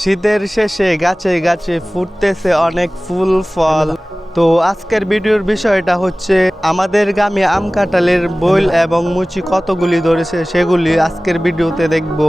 শীতের শেষে গাছে গাছে ফুটতেছে অনেক ফুল ফল। তো আজকের ভিডিওর বিষয়টা হচ্ছে আমাদের গ্রামে আম কাঁঠালের বইল এবং মুচি কতগুলি ধরেছে সেগুলি আজকের ভিডিওতে দেখব।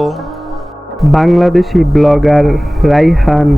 বাংলাদেশি ব্লগার রাইহান।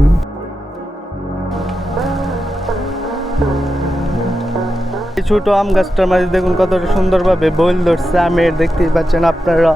এই ছোট আম গাছটার মাঝে দেখুন কতটা সুন্দরভাবে বইল ধরছে আমের দেখতেই পাচ্ছেন আপনারা।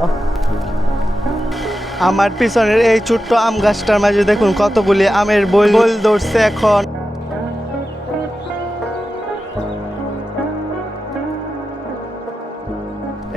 আমার পিছনের এই ছোট্ট আম গাছটার মাঝে দেখুন কতগুলি আমের বইল। বইল ধরছে এখন।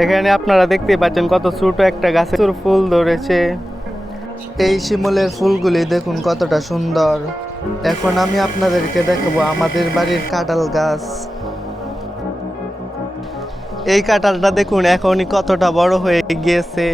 এখানে আপনারা দেখতেই পাচ্ছেন কত ছোট একটা গাছে ফুল ধরেছে। এই শিমুলের ফুলগুলি দেখুন কতটা সুন্দর। এখন আমি আপনাদেরকে দেখাবো আমাদের বাড়ির কাঁঠাল গাছ। এই কাঁঠালটা দেখুন এখনই কতটা বড় হয়ে গিয়েছে।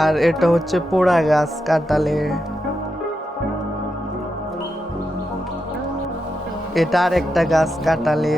আর এটা হচ্ছে পোড়া গাছ কাটালে এটা আর একটা গাছ কাটালে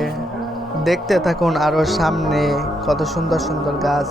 দেখতে থাকুন আরও সামনে কত সুন্দর সুন্দর গাছ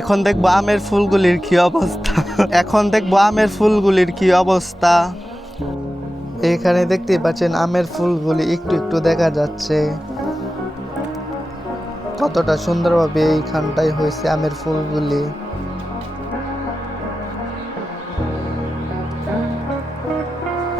এখন দেখব আমের ফুলগুলির কি অবস্থা। এখন দেখব আমের ফুলগুলির কি অবস্থা। এখানে দেখতেই পাচ্ছেন আমের ফুলগুলি একটু একটু দেখা যাচ্ছে। কতটা সুন্দরভাবে এইখানটায় হয়েছে আমের ফুলগুলি।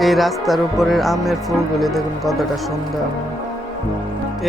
এই রাস্তার উপরের আমের ফুলগুলি দেখুন কতটা সুন্দর।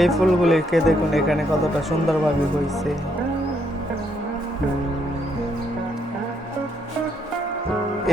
এই ফুলগুলিকে দেখুন এখানে কতটা সুন্দরভাবে হয়েছে।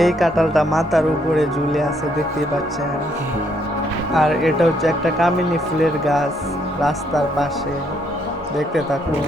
এই কাঁঠালটা মাথার উপরে ঝুলে আছে দেখতে পাচ্ছেন। আর এটা হচ্ছে একটা কামিনী ফুলের গাছ রাস্তার পাশে, দেখতে থাকুন।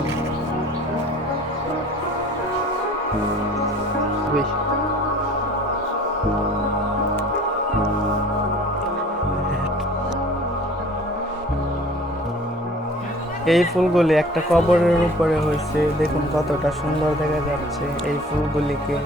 এই ফুলগুলি একটা কবরের উপরে হয়েছে। দেখুন কতটা সুন্দর দেখা যাচ্ছে এই ফুলগুলিকে।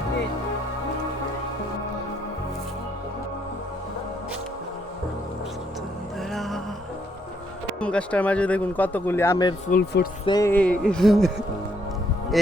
গাছটার মাঝে দেখুন কতগুলি আমের ফুল ফুটছে।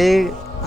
এই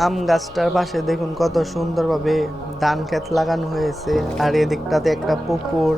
আম গাছটার পাশে দেখুন কত সুন্দরভাবে ধান ক্ষেত লাগানো হয়েছে। আর এদিকটাতে একটা পুকুর।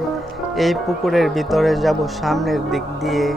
এই পুকুরের ভিতরে যাব সামনের দিক দিয়ে।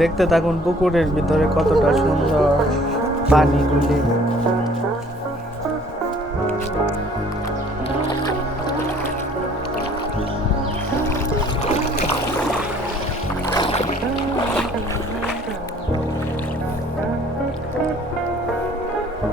দেখতে থাকুন পুকুরের ভিতরে কতটা সুন্দর পানিগুলি।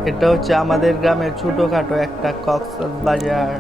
এটা হচ্ছে আমাদের গ্রামের ছোটখাটো একটা কক্সবাজার।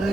এখানে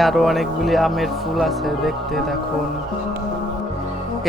আরও অনেকগুলি আমের ফুল আছে, দেখতে থাকুন।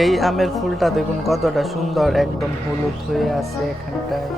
এই আমের ফুলটা দেখুন, কতটা সুন্দর, একদম হলুদ হয়ে আছে এখানটায়।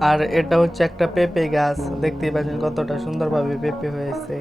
আর এটা হচ্ছে একটা পেঁপে গাছ। দেখতেই পাচ্ছেন কতটা সুন্দরভাবে পেঁপে হয়েছে।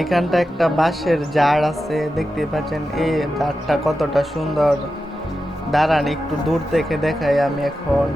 এখানটা একটা বাঁশের জার আছে। দেখতেই পাচ্ছেন এই জারটা কতটা সুন্দর। দাঁড়ান, একটু দূর থেকে দেখাই আমি এখন।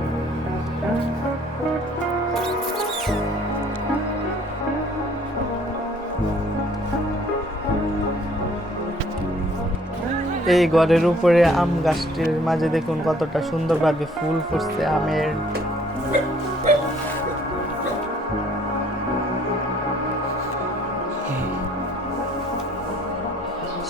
এই ঘরের উপরে আম গাছটির মাঝে দেখুন কতটা সুন্দরভাবে ফুল ফুটছে আমের।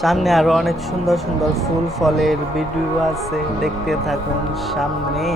সামনে আরও অনেক সুন্দর সুন্দর ফুল ফলের ভিডিও আছে, দেখতে থাকুন সামনে।